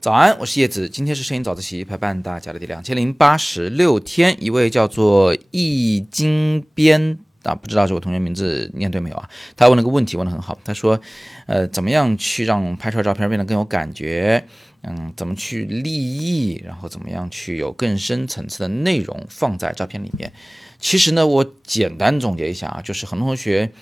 早安，我是叶子，今天是摄影早自习陪伴大家的第两千零八十六天。一位叫做易金边啊，不知道这位同学名字念对没有啊？他问了个问题，问的很好。他说，呃，怎么样去让拍出来照片变得更有感觉？嗯，怎么去立意？然后怎么样去有更深层次的内容放在照片里面？其实呢，我简单总结一下啊，就是很多同学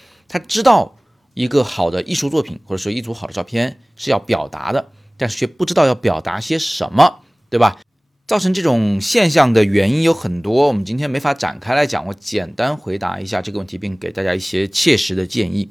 他知道一个好的艺术作品或者说一组好的照片是要表达的。但是却不知道要表达些什么，对吧？造成这种现象的原因有很多，我们今天没法展开来讲。我简单回答一下这个问题，并给大家一些切实的建议。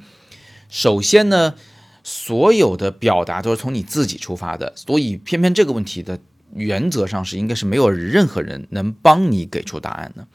首先呢，所有的表达都是从你自己出发的，所以偏偏这个问题的原则上是应该是没有任何人能帮你给出答案的。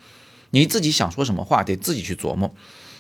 你自己想说什么话，得自己去琢磨。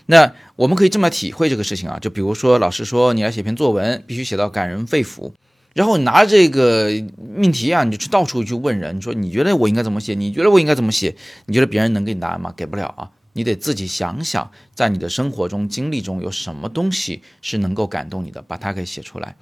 那我们可以这么体会这个事情啊，就比如说老师说你要写篇作文，必须写到感人肺腑。然后拿这个命题啊，你就去到处去问人，说你觉得我应该怎么写？你觉得我应该怎么写？你觉得别人能给你答案吗？给不了啊！你得自己想想，在你的生活中、经历中有什么东西是能够感动你的，把它给写出来。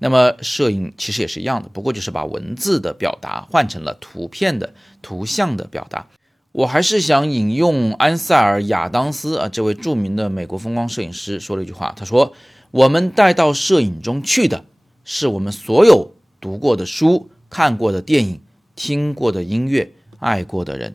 那么摄影其实也是一样的，不过就是把文字的表达换成了图片的图像的表达。我还是想引用安塞尔·亚当斯啊这位著名的美国风光摄影师说了一句话，他说：“我们带到摄影中去的。”是我们所有读过的书、看过的电影、听过的音乐、爱过的人，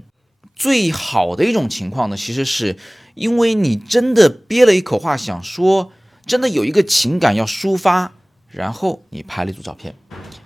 最好的一种情况呢，其实是因为你真的憋了一口话想说，真的有一个情感要抒发，然后你拍了一组照片。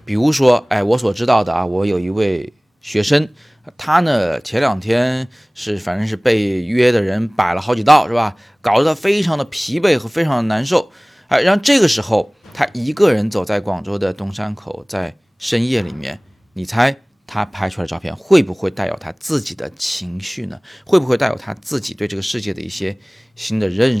比如说，哎，我所知道的啊，我有一位学生，他呢前两天是反正是被约的人摆了好几道，是吧？搞得他非常的疲惫和非常的难受，哎，然后这个时候。他一个人走在广州的东山口，在深夜里面，你猜他拍出来的照片会不会带有他自己的情绪呢？会不会带有他自己对这个世界的一些新的认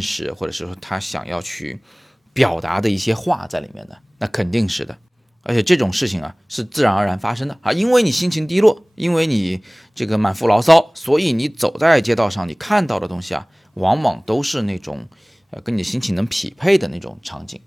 识，或者是说他想要去表达的一些话在里面呢？那肯定是的，而且这种事情啊是自然而然发生的啊，因为你心情低落，因为你这个满腹牢骚，所以你走在街道上，你看到的东西啊，往往都是那种呃跟你心情能匹配的那种场景。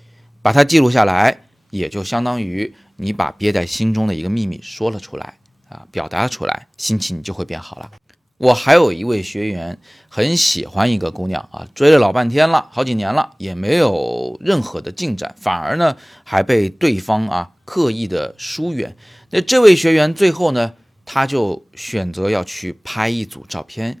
把它记录下来，也就相当于你把憋在心中的一个秘密说了出来啊，表达出来，心情就会变好了。我还有一位学员很喜欢一个姑娘啊，追了老半天了，好几年了，也没有任何的进展，反而呢还被对方啊刻意的疏远。那这位学员最后呢，他就选择要去拍一组照片，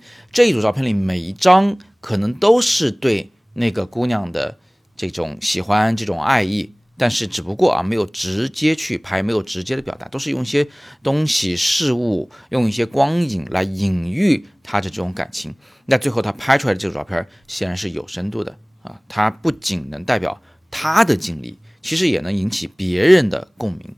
这一组照片里每一张可能都是对那个姑娘的。这种喜欢这种爱意，但是只不过啊，没有直接去拍，没有直接的表达，都是用一些东西、事物，用一些光影来隐喻他的这种感情。那最后他拍出来的这组照片，显然是有深度的啊！它不仅能代表他的经历，其实也能引起别人的共鸣。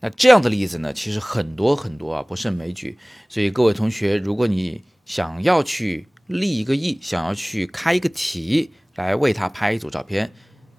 那这样的例子呢，其实很多很多啊，不胜枚举。所以各位同学，如果你想要去立一个意，想要去开一个题来为他拍一组照片。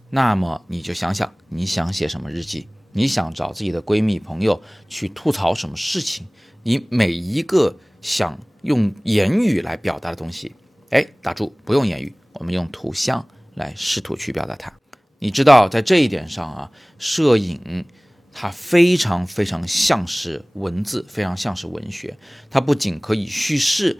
那么你就想想，你想写什么日记？你想找自己的闺蜜朋友去吐槽什么事情？你每一个想用言语来表达的东西，哎，打住，不用言语，我们用图像来试图去表达它。你知道，在这一点上啊，摄影它非常非常像是文字，非常像是文学。它不仅可以叙事，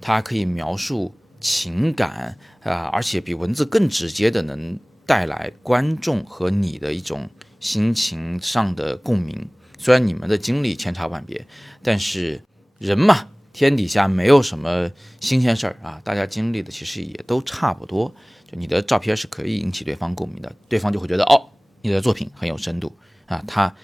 它可以描述情感啊，而且比文字更直接的能。带来观众和你的一种心情上的共鸣。虽然你们的经历千差万别，但是人嘛，天底下没有什么新鲜事儿啊，大家经历的其实也都差不多。你的照片是可以引起对方共鸣的，对方就会觉得哦，你的作品很有深度啊，他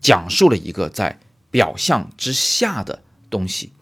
讲述了一个在表象之下的东西，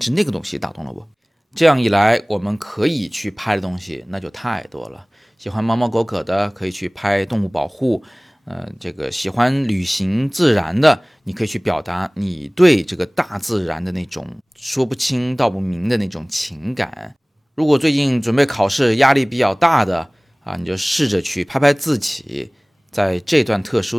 是那个东西打动了我。这样一来，我们可以去拍的东西那就太多了。喜欢猫猫狗狗的，可以去拍动物保护；呃，这个喜欢旅行自然的，你可以去表达你对这个大自然的那种说不清道不明的那种情感。如果最近准备考试，压力比较大的啊，你就试着去拍拍自己在这段特殊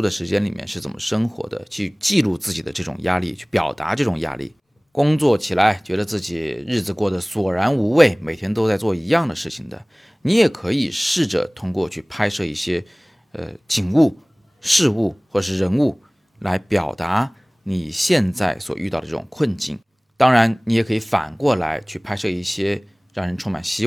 的时间里面是怎么生活的，去记录自己的这种压力，去表达这种压力。工作起来觉得自己日子过得索然无味，每天都在做一样的事情的。你也可以试着通过去拍摄一些，呃，景物，事物或是人物来表达你现在所遇到的这种困境。当然，你也可以反过来去拍摄一些让人充满希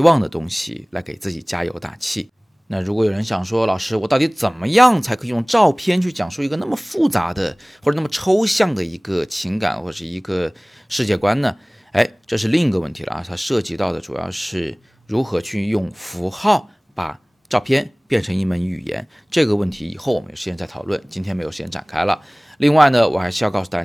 望的东西，来给自己加油打气。那如果有人想说，老师，我到底怎么样才可以用照片去讲述一个那么复杂的或者那么抽象的一个情感或者是一个世界观呢？哎，这是另一个问题了啊！它涉及到的主要是如何去用符号把照片变成一门语言。这个问题以后我们有时间再讨论，今天没有时间展开了。另外呢，我还是要告诉大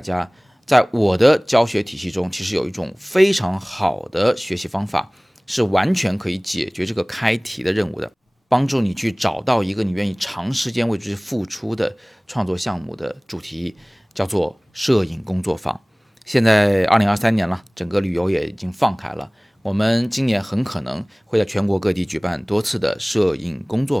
家，在我的教学体系中，其实有一种非常好的学习方法，是完全可以解决这个开题的任务的。帮助你去找到一个你愿意长时间为之付出的创作项目的主题，叫做摄影工作坊。现在二零二三年了，整个旅游也已经放开了，我们今年很可能会在全国各地举办多次的摄影工作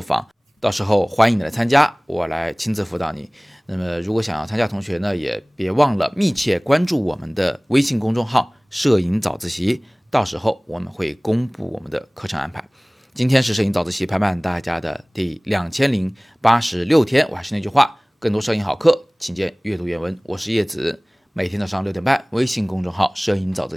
坊，到时候欢迎你来参加，我来亲自辅导你。那么如果想要参加同学呢，也别忘了密切关注我们的微信公众号“摄影早自习”，到时候我们会公布我们的课程安排。今天是摄影早自习陪伴大家的第两千零八十六天，我还是那句话，更多摄影好课，请见阅读原文。我是叶子，每天早上六点半，微信公众号“摄影早自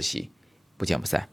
习”，不见不散。